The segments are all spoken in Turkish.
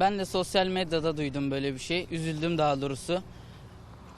ben de sosyal medyada duydum böyle bir şey. Üzüldüm daha doğrusu.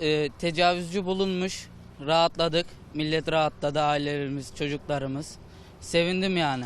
Ee, tecavüzcü bulunmuş. Rahatladık. Millet rahatladı. Ailelerimiz, çocuklarımız. Sevindim yani.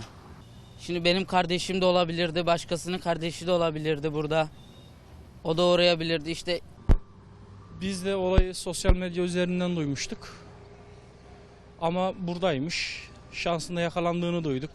Şimdi benim kardeşim de olabilirdi. Başkasının kardeşi de olabilirdi burada. O da uğrayabilirdi. İşte Biz de olayı sosyal medya üzerinden duymuştuk. Ama buradaymış. Şansında yakalandığını duyduk.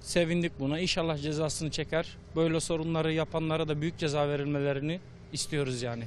Sevindik buna. İnşallah cezasını çeker. Böyle sorunları yapanlara da büyük ceza verilmelerini istiyoruz yani.